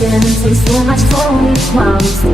więcej słuchać twoich kłamstw.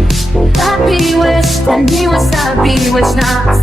Zabiłeś ten miłość, zabiłeś nas.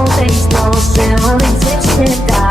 Odejdź proszę, odejdź gdzieś się da.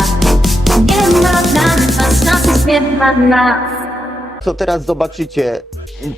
Nie ma dla nas, nas nie ma nas. Co teraz zobaczycie,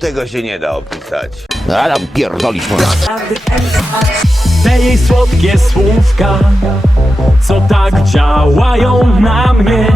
Tego się nie da opisać. a tam pierdolisz może. Te jej słodkie słówka, co tak działają na mnie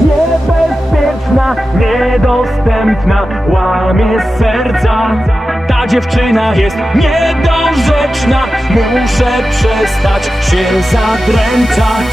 niebezpieczna, niedostępna, łamie serca. Ta dziewczyna jest niedorzeczna, muszę przestać się zadręczać.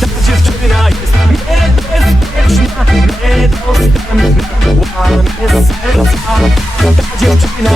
Ta dziewczyna jest niebezpieczna, niedostępna, łamie serca. Ta dziewczyna